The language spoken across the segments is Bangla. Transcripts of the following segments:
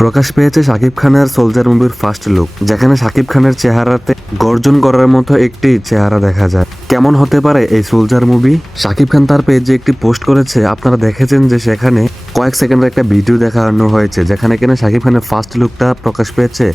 প্রকাশ পেয়েছে শাকিব খানের সোলজার মুভির ফার্স্ট লুক, যেখানে শাকিব খানের চেহারাতে গর্জন করার মতো একটি চেহারা দেখা যায়। কেমন হতে পারে এই সোলজার মুভি? শাকিব খান তার পেজে একটি পোস্ট করেছে, আপনারা দেখেছেন যে সেখানে কয়েক সেকেন্ডের একটা ভিডিও দেখানো হয়েছে, যেখানে কিনা শাকিব খানের ফার্স্ট লুকটা প্রকাশ পেয়েছে,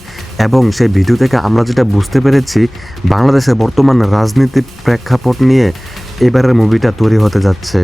এবং সেই ভিডিও থেকে আমরা যেটা বুঝতে পেরেছি, বাংলাদেশের বর্তমান রাজনীতির প্রেক্ষাপট নিয়ে এবারের মুভিটা তৈরি হতে যাচ্ছে।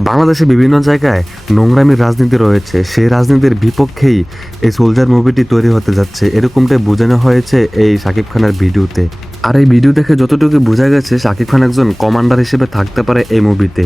বাংলাদেশে বিভিন্ন জায়গায় নোংরামির রাজনীতি রয়েছে। সেই রাজনীতির বিপক্ষেই এই সোলজার মুভিটি তৈরি হতে যাচ্ছে। এরকমটাই বোঝানো হয়েছে এই শাকিব খানের ভিডিওতে। আর এই ভিডিও দেখে যতটুকু বোঝা গেছে শাকিব খান একজন কমান্ডার হিসেবে থাকতে পারে এই মুভিতে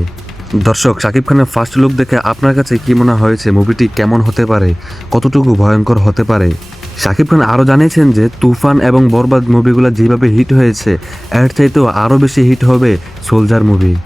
দর্শক শাকিব খানের ফার্স্ট লুক দেখে আপনার কাছে কি মনে হয়েছে? মুভিটি কেমন হতে পারে? কতটুকু ভয়ঙ্কর হতে পারে? শাকিব খান আরও জানিয়েছেন যে, তুফান এবং বরবাদ মুভিগুলো যেভাবে হিট হয়েছে, এর চাইতেও আরও বেশি হিট হবে সোলজার মুভি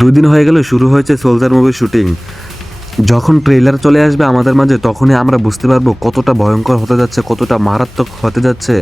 দুই দিন হয়ে গেল, শুরু হয়েছে সোলজার মুভির শুটিং যখন ট্রেলার চলে আসবে আমাদের মাঝে, তখনই আমরা বুঝতে পারব কতটা ভয়ঙ্কর হতে যাচ্ছে, কতটা মারাত্মক হতে যাচ্ছে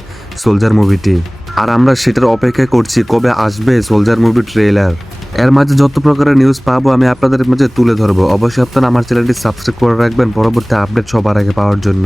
সোলজার মুভিটি আর আমরা সেটার অপেক্ষা করছি কবে আসবে সোলজার মুভি ট্রেলার এর মাঝে যত প্রকারের নিউজ পাবো আমি আপনাদের মাঝে তুলে ধরবো। অবশ্যই আপনারা আমার চ্যানেলটি সাবস্ক্রাইব করে রাখবেন, পরবর্তী আপডেট সবার আগে পাওয়ার জন্য।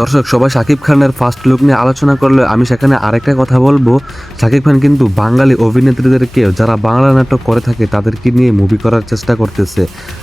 দর্শক, সবাই শাকিব খানের ফার্স্ট লুক নিয়ে আলোচনা করলে আমি সেখানে আরেকটা কথা বলব। শাকিব খান কিন্তু বাঙালি অভিনেত্রীদেরকে যারা বাংলা নাটক করে থাকে, তাদেরকে নিয়ে মুভি করার চেষ্টা করতেছে।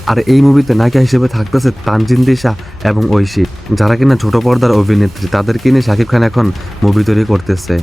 আর এই মুভিতে নায়িকা হিসেবে থাকতেছে তানজিন দিশা এবং ঐশী। যারা কিনা ছোট পর্দার অভিনেত্রী, তাদেরকে নিয়ে শাকিব খান এখন মুভি তৈরি করতেছে।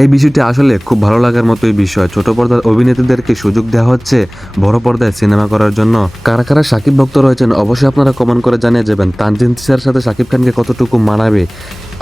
এই বিষয়টি আসলে খুব ভালো লাগার মতোই বিষয়। ছোট পর্দার অভিনেত্রীদেরকে সুযোগ দেওয়া হচ্ছে বড় পর্দায় সিনেমা করার জন্য। কারা কারা সাকিব ভক্ত রয়েছেন অবশ্যই আপনারা কমেন্ট করে জানিয়ে যাবেন তানজিন তিশার সাথে সাকিব খানকে কতটুকু মানাবে?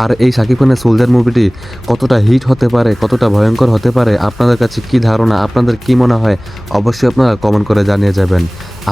আর এই সাকিব খানের সোলজার মুভিটি কতটা হিট হতে পারে, কতটা ভয়ঙ্কর হতে পারে, আপনাদের কাছে কি ধারণা, আপনাদের কি মনে হয়, অবশ্যই আপনারা কমেন্ট করে জানিয়ে যাবেন।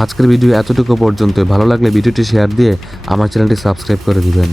আজকের ভিডিও এতটুকু পর্যন্ত ভালো লাগলে ভিডিওটি শেয়ার দিয়ে আমার চ্যানেলটি সাবস্ক্রাইব করে দিবেন।